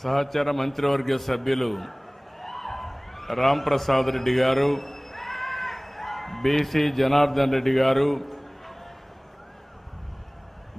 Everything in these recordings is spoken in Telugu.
సహచర మంత్రివర్గ సభ్యులు రాంప్రసాద్ రెడ్డి గారు బీసీ జనార్దన్ రెడ్డి గారు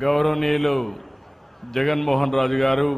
గౌరవనీయులు జగన్మోహన్ రాజు గారు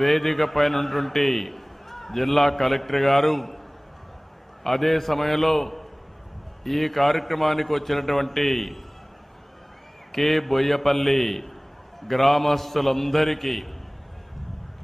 వేదిక పైన ఉన్నటువంటి జిల్లా కలెక్టర్ గారు అదే సమయంలో ఈ కార్యక్రమానికి వచ్చినటువంటి కె బొయ్యపల్లి గ్రామస్తులందరికీ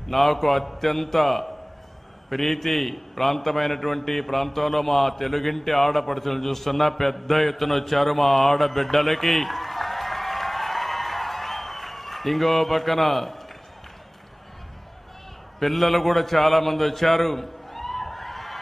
నాకు అత్యంత ప్రీతి ప్రాంతమైనటువంటి ప్రాంతంలో మా తెలుగింటి ఆడపడుచులు చూస్తున్న పెద్ద ఎత్తున వచ్చారు మా ఆడబిడ్డలకి. ఇంకో పక్కన పిల్లలు కూడా చాలామంది వచ్చారు.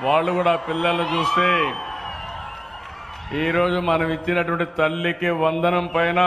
వాళ్ళు కూడా పిల్లలు చూస్తే ఈరోజు మనం ఇచ్చినటువంటి తల్లికి వందనం పైన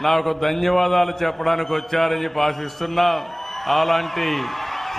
నాకు ధన్యవాదాలు చెప్పడానికి వచ్చారని చెప్పి ఆశిస్తున్నా అలాంటి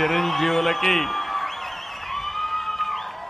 చిరంజీవులకి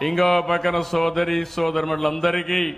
ఇంకో పక్కన సోదరి సోదరులందరికీ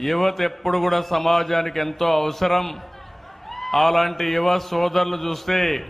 యువత ఎప్పుడు కూడా సమాజానికి ఎంతో అవసరం. అలాంటి యువ సోదరులు చూస్తే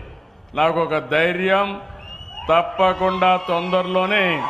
నాకు ఒక ధైర్యం. తప్పకుండా తొందరలోనే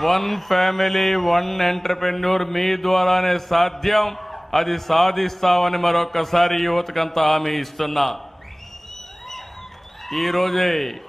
వన్ ఫ్యామిలీ వన్ ఎంటర్ప్రెన్యూర్ మీ ద్వారానే సాధ్యం. అది సాధిస్తామని మరొక్కసారి యువతకంతా హామీ ఇస్తున్నా. ఈరోజే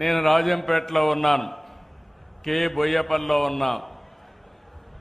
నేను రాజంపేటలో ఉన్నాను. కే. బొయ్యపల్లిలో ఉన్నా.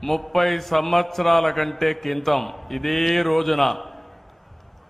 ముప్పై సంవత్సరాల కంటే కింతం ఇదే రోజున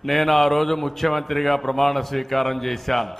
నేను ఆ రోజు ముఖ్యమంత్రిగా ప్రమాణ స్వీకారం చేశాను.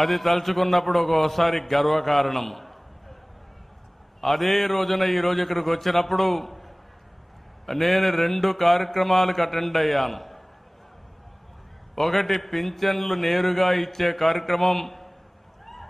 అది తలుచుకున్నప్పుడు ఒక్కోసారి గర్వకారణం. అదే రోజున ఈ రోజు ఇక్కడికి వచ్చినప్పుడు నేను రెండు కార్యక్రమాలకు అటెండ్ అయ్యాను. ఒకటి పింఛన్లు నేరుగా ఇచ్చే కార్యక్రమం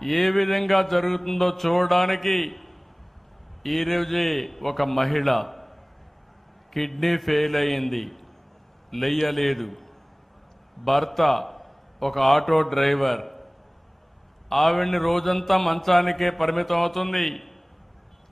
ఏ విధంగా జరుగుతుందో చూడడానికి ఈరోజు ఒక మహిళ కిడ్నీ ఫెయిల్ అయింది లెయ్యలేదు. భర్త ఒక ఆటో డ్రైవర్. ఆవిడ్ని రోజంతా మంచానికే పరిమితం అవుతుంది.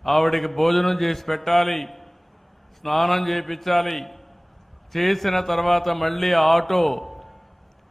ఆవిడికి భోజనం చేసి పెట్టాలి స్నానం చేయించాలి చేసిన తర్వాత మళ్ళీ ఆటో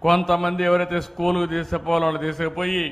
కొంతమంది ఎవరైతే స్కూల్కు తీసుకుపోవాలో వాళ్ళు తీసుకుపోయి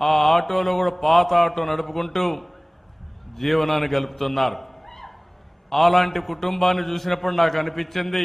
ఆ ఆటోలో కూడా పాత ఆటో నడుపుకుంటూ జీవనాన్ని గలుపుతున్నారు అలాంటి కుటుంబాన్ని చూసినప్పుడు నాకు అనిపించింది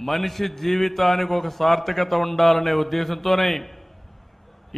మనిషి జీవితానికి ఒక సార్థకత ఉండాలనే ఉద్దేశంతోనే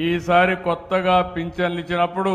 ఈసారి కొత్తగా పింఛన్లు ఇచ్చినప్పుడు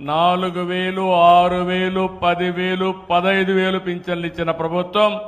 నాలుగు వేలు ఆరు వేలు పదివేలు పదహైదు వేలు పింఛన్లు ఇచ్చిన ప్రభుత్వం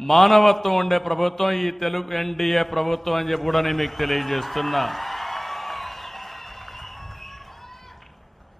మానవత్వం ఉండే ప్రభుత్వం ఈ తెలుగు ఎన్డీఏ ప్రభుత్వం అని చెప్పి కూడా నేను మీకు తెలియజేస్తున్నా.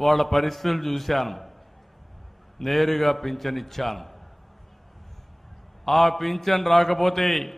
వాళ్ళ పరిస్థితులు చూశాను. నేరుగా పింఛన్ ఇచ్చాను. ఆ పింఛన్ రాకపోతే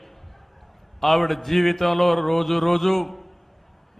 ఆవిడ జీవితంలో రోజు రోజు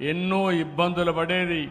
ఎన్నో ఇబ్బందులు పడేది.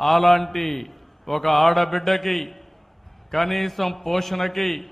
అలాంటి ఒక ఆడబిడ్డకి కనీసం పోషణకి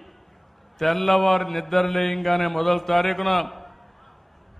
తెల్లవారు నిద్రలేయంగానే మొదటి తారీఖున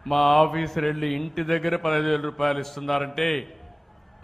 మా ఆఫీసర్ వెళ్ళి ఇంటి దగ్గర పదివేల వేల రూపాయలు ఇస్తున్నారంటే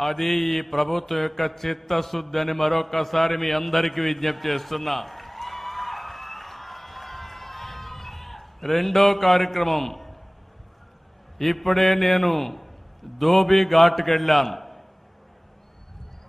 అది ఈ ప్రభుత్వం యొక్క చిత్తశుద్ధి అని మరొకసారి మీ అందరికీ విజ్ఞప్తి చేస్తున్నా. రెండో కార్యక్రమం ఇప్పుడే నేను ధోబీ ఘాట్కి వెళ్ళాను.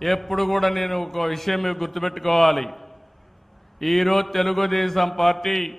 ఎప్పుడు కూడా నేను ఒక విషయం మీకు గుర్తుపెట్టుకోవాలి. ఈరోజు తెలుగుదేశం పార్టీ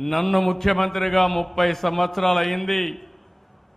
నన్ను ముఖ్యమంత్రిగా ముప్పై సంవత్సరాలు అయింది.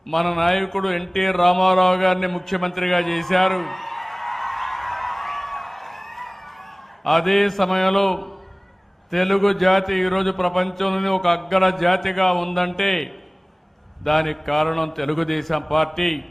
మన నాయకుడు ఎన్టీఆర్ రామారావు గారిని ముఖ్యమంత్రిగా చేశారు. అదే సమయంలో తెలుగు జాతి ఈరోజు ప్రపంచంలోని ఒక అగ్గర జాతిగా ఉందంటే దానికి కారణం తెలుగుదేశం పార్టీ.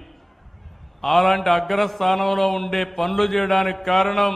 అలాంటి అగ్రస్థానంలో ఉండే పనులు చేయడానికి కారణం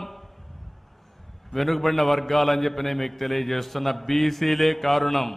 వెనుకబడిన వర్గాలని చెప్పి నేను మీకు తెలియజేస్తున్న బీసీలే కారణం.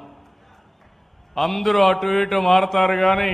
అందరూ అటు ఇటు మారతారు కానీ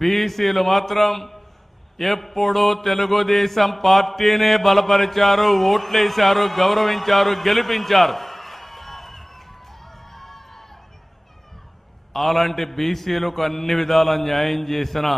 బీసీలు మాత్రం ఎప్పుడూ తెలుగుదేశం పార్టీనే బలపరిచారు ఓట్లేశారు గౌరవించారు గెలిపించారు. అలాంటి బీసీలకు అన్ని విధాల న్యాయం చేసిన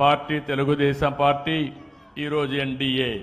పార్టీ తెలుగుదేశం పార్టీ ఈరోజు ఎన్డీఏ.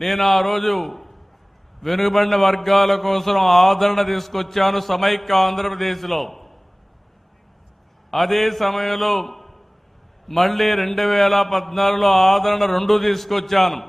నేను ఆ రోజు వెనుకబడిన వర్గాల కోసం ఆదరణ తీసుకొచ్చాను సమైక్య ఆంధ్రప్రదేశ్లో. అదే సమయంలో మళ్ళీ రెండు వేల పద్నాలుగులో ఆదరణ రెండు తీసుకొచ్చాను.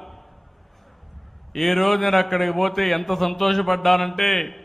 ఈ రోజు నేను అక్కడికి పోతే ఎంత సంతోషపడ్డానంటే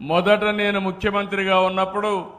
మొదట నేను ముఖ్యమంత్రిగా ఉన్నప్పుడు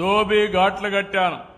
దోబీ ఘాట్లు కట్టాను.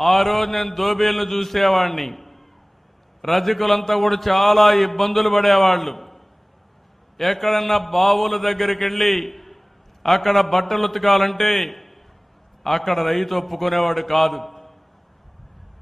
ఆ రోజు నేను దోబీలను చూసేవాడిని రజకులంతా కూడా చాలా ఇబ్బందులు పడేవాళ్ళు. ఎక్కడన్నా బావుల దగ్గరికి వెళ్ళి అక్కడ బట్టలు ఉతకాలంటే అక్కడ రైతు ఒప్పుకునేవాడు కాదు.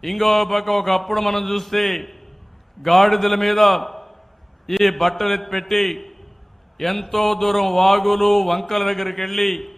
ఇంకో పక్క ఒకప్పుడు మనం చూస్తే గాడిదల మీద ఈ బట్టలు ఎత్తిపెట్టి ఎంతో దూరం వాగులు వంకల దగ్గరికి వెళ్ళి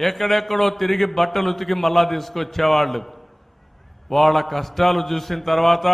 ఎక్కడెక్కడో తిరిగి బట్టలు ఉతికి మళ్ళా తీసుకొచ్చేవాళ్ళు. వాళ్ళ కష్టాలు చూసిన తర్వాత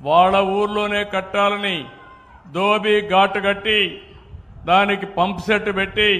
వాళ్ళ ఊర్లోనే కట్టాలని దోబి ఘాటు కట్టి దానికి పంప్ సెట్ పెట్టి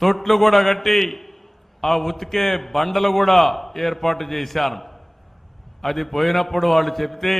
తొట్లు కూడా కట్టి ఆ ఉతికే బండలు కూడా ఏర్పాటు చేశాను అది పోయినప్పుడు వాళ్ళు చెప్తే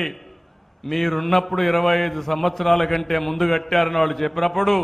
మీరున్నప్పుడు ఇరవై ఐదు సంవత్సరాల కంటే ముందు కట్టారని వాళ్ళు చెప్పినప్పుడు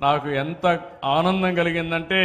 నాకు ఎంత ఆనందం కలిగిందంటే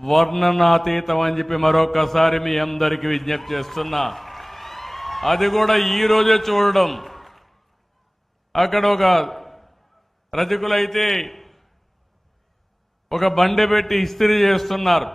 వర్ణనాతీతం అని చెప్పి మరొకసారి మీ అందరికీ విజ్ఞప్తి చేస్తున్నా. అది కూడా ఈ రోజే చూడడం. అక్కడ ఒక రజకులైతే ఒక బండి పెట్టి ఇస్త్రీ చేస్తున్నారు.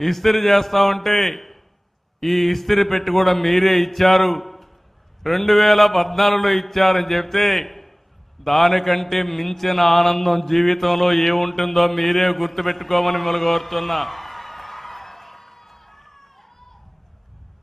ఇస్త్రీ చేస్తా ఉంటే ఈ ఇస్త్రీ పెట్టి కూడా మీరే ఇచ్చారు. రెండు వేల పద్నాలుగులో ఇచ్చారని చెప్తే దానికంటే మించిన ఆనందం జీవితంలో ఏముంటుందో మీరే గుర్తుపెట్టుకోమని మిమ్మల్ని కోరుతున్నా.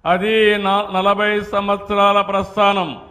అది నా- నలభై సంవత్సరాల ప్రస్థానం.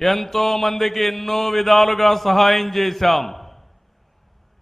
ఎంతో మందికి ఎన్నో విధాలుగా సహాయం చేశాం.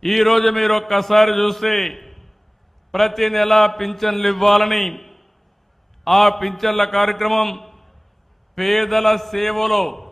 ఈరోజు మీరు ఒక్కసారి చూస్తే ప్రతి నెల పింఛన్లు ఇవ్వాలని ఆ పింఛన్ల కార్యక్రమం పేదల సేవలో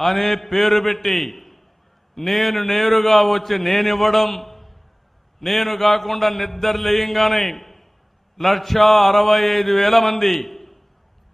అనే పేరు పెట్టి నేను నేరుగా వచ్చి నేను ఇవ్వడం నేను కాకుండా నిద్రలేయంగానే లక్షా లక్ష అరవై ఐదు వేల మంది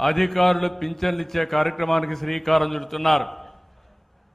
అధికారులు పింఛన్లు ఇచ్చే కార్యక్రమానికి శ్రీకారం చుడుతున్నారు.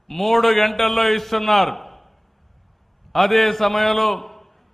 మూడు గంటల్లో ఇస్తున్నారు. అదే సమయంలో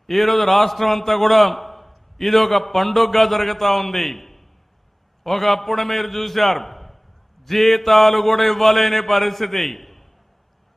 ఈరోజు రాష్ట్రం అంతా కూడా ఇది ఒక పండుగగా జరుగుతూ ఉంది. ఒకప్పుడు మీరు చూశారు. జీతాలు కూడా ఇవ్వలేని పరిస్థితి.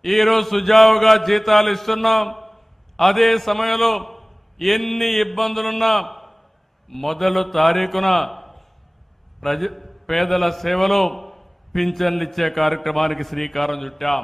ఈరోజు సుజావుగా జీతాలు ఇస్తున్నాం. అదే సమయంలో ఎన్ని ఇబ్బందులున్నా మొదలు తారీఖున ప్రజ పేదల సేవలో పింఛన్లు ఇచ్చే కార్యక్రమానికి శ్రీకారం చుట్టాం.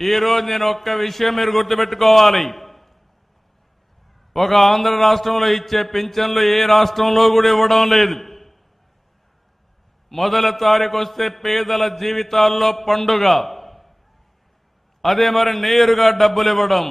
ఈరోజు నేను ఒక్క విషయం మీరు గుర్తుపెట్టుకోవాలి. ఒక ఆంధ్ర రాష్ట్రంలో ఇచ్చే పింఛన్లు ఏ రాష్ట్రంలో కూడా ఇవ్వడం లేదు. మొదల తారీఖు వస్తే పేదల జీవితాల్లో పండుగ. అదే మరి నేరుగా డబ్బులు ఇవ్వడం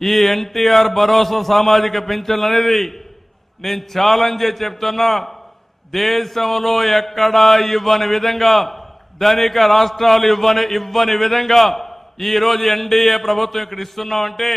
ఈ ఎన్టీఆర్ భరోసా సామాజిక పింఛన్ అనేది నేను ఛాలెంజ్ చేసి చెప్తున్నా దేశంలో ఎక్కడా ఇవ్వని విధంగా ధనిక రాష్ట్రాలు ఇవ్వని ఇవ్వని విధంగా ఈరోజు ఎన్డీఏ ప్రభుత్వం ఇక్కడ ఇస్తున్నామంటే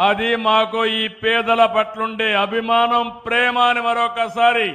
అది మాకు ఈ పేదల పట్లుండే అభిమానం ప్రేమ అని మరొకసారి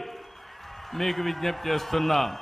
మీకు విజ్ఞప్తి చేస్తున్నా.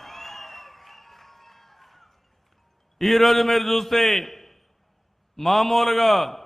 ఈరోజు మీరు చూస్తే మామూలుగా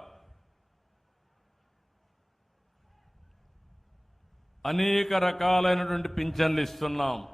అనేక రకాలైనటువంటి పింఛన్లు ఇస్తున్నాం.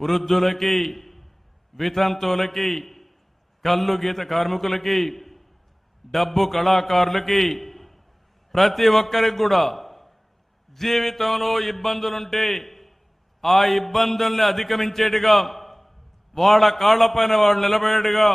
వృద్ధులకి వితంతువులకి కళ్ళు గీత కార్మికులకి డబ్బు కళాకారులకి ప్రతి ఒక్కరికి కూడా జీవితంలో ఇబ్బందులుంటే ఆ ఇబ్బందుల్ని అధిగమించేట్టుగా వాళ్ళ కాళ్ళపైన వాళ్ళు నిలబడేట్టుగా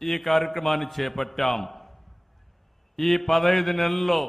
ఈ కార్యక్రమాన్ని చేపట్టాం. ఈ పదహైదు నెలల్లో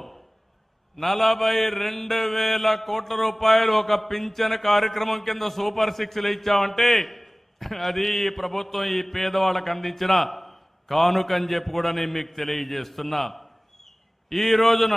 నలభై రెండు వేల కోట్ల రూపాయలు ఒక పింఛన్ కార్యక్రమం కింద సూపర్ సిక్స్లు ఇచ్చామంటే అది ఈ ప్రభుత్వం ఈ పేదవాళ్ళకు అందించిన కానుకని చెప్పి కూడా నేను మీకు తెలియజేస్తున్నా. ఈ రోజున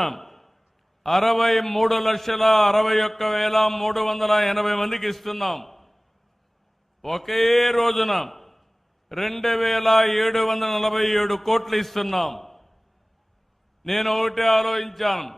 అరవై మూడు లక్షల అరవై ఒక్క వేల మూడు వందల ఎనభై మందికి ఇస్తున్నాం. ఒకే రోజున రెండు వేల ఏడు వందల నలభై ఏడు కోట్లు ఇస్తున్నాం. నేను ఒకటే ఆలోచించాను.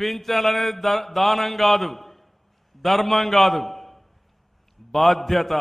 పింఛన్ అనేది ద- దానం కాదు ధర్మం కాదు బాధ్యత.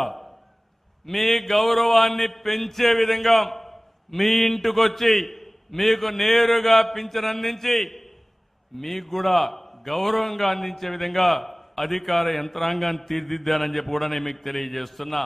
మీ గౌరవాన్ని పెంచే విధంగా మీ ఇంటికొచ్చి మీకు నేరుగా పింఛన్ అందించి మీకు కూడా గౌరవంగా అందించే విధంగా అధికార యంత్రాంగాన్ని తీర్దిద్దానని చెప్పి కూడా నేను మీకు తెలియజేస్తున్నా.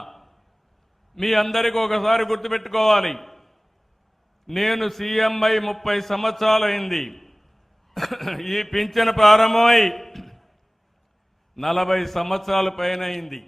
మీ అందరికీ ఒకసారి గుర్తుపెట్టుకోవాలి. నేను సీఎంఐ ముప్పై సంవత్సరాలైంది. ఈ పింఛన్ ప్రారంభమై నలభై సంవత్సరాల పైన అయింది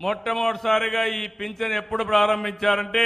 మొట్టమొదటిసారిగా ఈ పింఛన్ ఎప్పుడు ప్రారంభించారంటే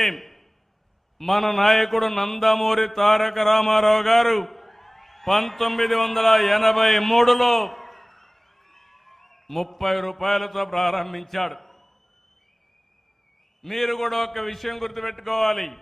మన నాయకుడు నందమూరి తారక రామారావు గారు పంతొమ్మిది వందల ఎనభై మూడులో ముప్పై రూపాయలతో ప్రారంభించాడు. మీరు కూడా ఒక విషయం గుర్తుపెట్టుకోవాలి.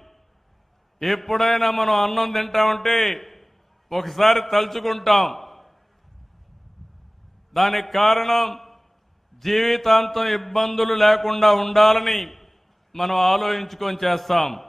ఎప్పుడైనా మనం అన్నం తింటామంటే ఒకసారి తలుచుకుంటాం. దానికి కారణం జీవితాంతం ఇబ్బందులు లేకుండా ఉండాలని మనం ఆలోచించుకొని చేస్తాం.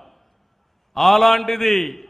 అలాంటిది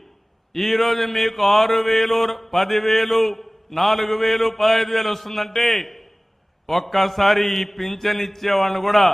ఈరోజు మీకు ఆరు వేలు పదివేలు నాలుగు వేలు పదహైదు వేలు వస్తుందంటే ఒక్కసారి ఈ పింఛన్ ఇచ్చేవాళ్ళని కూడా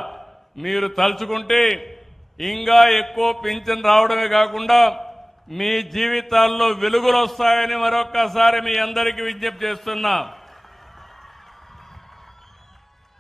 మీరు తలుచుకుంటే ఇంకా ఎక్కువ పింఛన్ రావడమే కాకుండా మీ జీవితాల్లో వెలుగులు వస్తాయని మరొక్కసారి మీ అందరికీ విజ్ఞప్తి చేస్తున్నా.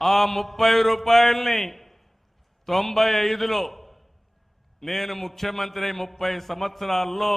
ఆ ముప్పై రూపాయల్ని తొంభై ఐదులో నేను ముఖ్యమంత్రి ముప్పై సంవత్సరాల్లో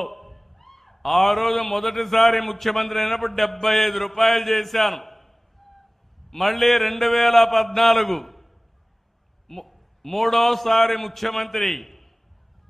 ఆ రోజు మొదటిసారి ముఖ్యమంత్రి అయినప్పుడు డెబ్బై ఐదు రూపాయలు చేశాను. మళ్ళీ రెండు వేల పద్నాలుగు మూడోసారి ముఖ్యమంత్రి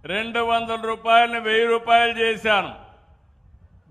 రెండు వందల రూపాయలని వెయ్యి రూపాయలు చేశాను.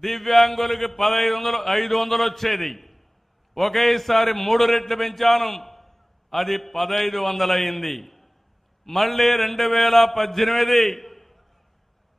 దివ్యాంగులకి పదహైదు వందలు ఐదు వందలు వచ్చేది. ఒకేసారి మూడు రెట్లు పెంచాను. అది పదహైదు వందలయ్యింది. మళ్ళీ రెండు వేల పద్దెనిమిది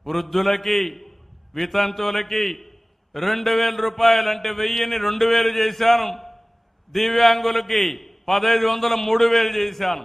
వృద్ధులకి వితంతువులకి రెండు వేల రూపాయలు అంటే వెయ్యిని రెండు వేలు చేశాను. దివ్యాంగులకి పదహైదు వందల మూడు వేలు చేశాను.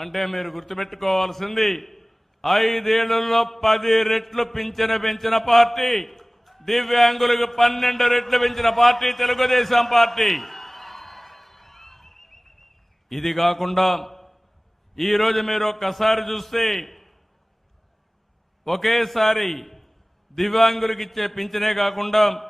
అంటే మీరు గుర్తుపెట్టుకోవాల్సింది ఐదేళ్ళలో పది రెట్లు పింఛన పెంచిన పార్టీ దివ్యాంగులకు పన్నెండు రెట్లు పెంచిన పార్టీ తెలుగుదేశం పార్టీ. ఇది కాకుండా ఈరోజు మీరు ఒక్కసారి చూస్తే ఒకేసారి దివ్యాంగులకు ఇచ్చే పింఛనే కాకుండా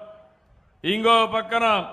ఇంకో పక్కన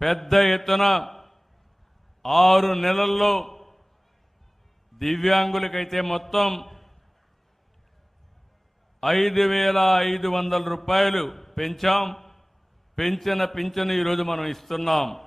పెద్ద ఎత్తున ఆరు నెలల్లో దివ్యాంగులకైతే మొత్తం ఐదు వేల ఐదు వందల రూపాయలు పెంచాం. పెంచిన పింఛను ఈరోజు మనం ఇస్తున్నాం.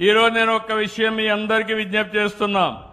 ఈరోజు నేను ఒక విషయం మీ అందరికీ విజ్ఞప్తి చేస్తున్నాం.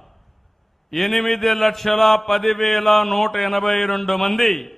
ఎనిమిది లక్షల పదివేల నూట ఎనభై రెండు మంది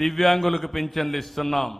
దివ్యాంగులకు పింఛన్లు ఇస్తున్నాం.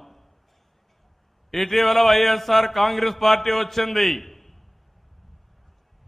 ఇటీవల వైఎస్ఆర్ కాంగ్రెస్ పార్టీ వచ్చింది.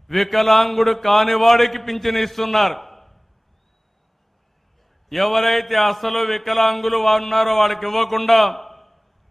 వికలాంగుడు కానివాడికి పింఛన్ ఇస్తున్నారు. ఎవరైతే అసలు వికలాంగులు ఉన్నారో వాళ్ళకి ఇవ్వకుండా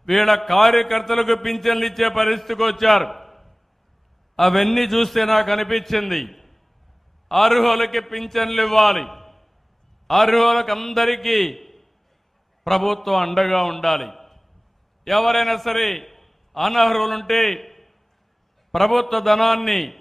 వీళ్ళ కార్యకర్తలకు పింఛన్లు ఇచ్చే పరిస్థితికి వచ్చారు. అవన్నీ చూస్తే నాకు అనిపించింది. అర్హులకి పింఛన్లు ఇవ్వాలి. అర్హులకు అందరికీ ప్రభుత్వం అండగా ఉండాలి. ఎవరైనా సరే అనర్హులుంటే ప్రభుత్వ ధనాన్ని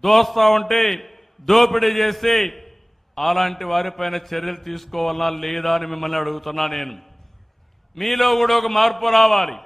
దోస్తూ ఉంటే దోపిడీ చేసి అలాంటి వారిపైన చర్యలు తీసుకోవాలా లేదా అని మిమ్మల్ని అడుగుతున్నా నేను. మీలో కూడా ఒక మార్పు రావాలి.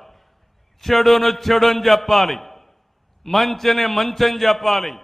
చెడును చెడుని చెప్పాలి. మంచిని మంచని చెప్పాలి.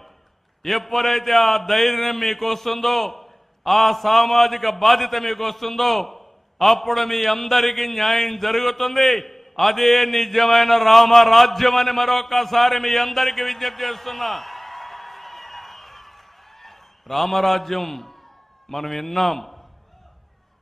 ఎప్పుడైతే ఆ ధైర్యం మీకు వస్తుందో ఆ సామాజిక బాధ్యత మీకు వస్తుందో అప్పుడు మీ అందరికీ న్యాయం జరుగుతుంది. అదే నిజమైన రామరాజ్యం అని మరొకసారి మీ అందరికీ విజ్ఞప్తి చేస్తున్నా. రామరాజ్యం మనం విన్నాం.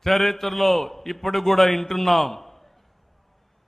చరిత్రలో ఇప్పుడు కూడా వింటున్నాం.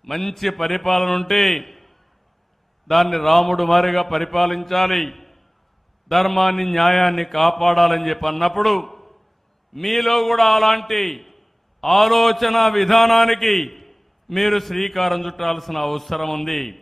మంచి పరిపాలన ఉంటే దాన్ని రాముడు మారిగా పరిపాలించాలి. ధర్మాన్ని న్యాయాన్ని కాపాడాలని చెప్పి అన్నప్పుడు మీలో కూడా అలాంటి ఆలోచన విధానానికి మీరు శ్రీకారం చుట్టాల్సిన అవసరం ఉంది.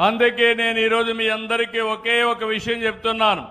అందుకే నేను ఈరోజు మీ అందరికీ ఒకే ఒక విషయం చెప్తున్నాను.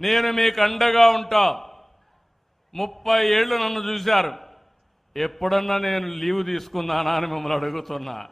నేను మీకు అండగా ఉంటా. ముప్పై ఏళ్ళు నన్ను చూశారు. ఎప్పుడన్నా నేను లీవ్ తీసుకున్నానా అని మిమ్మల్ని అడుగుతున్నా.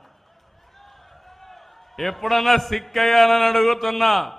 ఎప్పుడన్నా సిక్ అయ్యానని అడుగుతున్నా.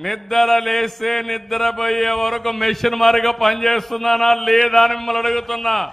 నిద్ర లేస్తే నిద్రపోయే వరకు మెషిన్ మారిగా పనిచేస్తున్నానా లేదా అని మిమ్మల్ని అడుగుతున్నా.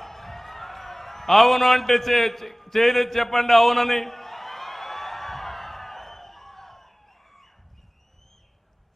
అవును అంటే చేయలేదు చెప్పండి అవునని.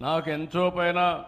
నాకు ఎంతో పైన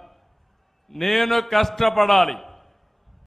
నేను కష్టపడాలి.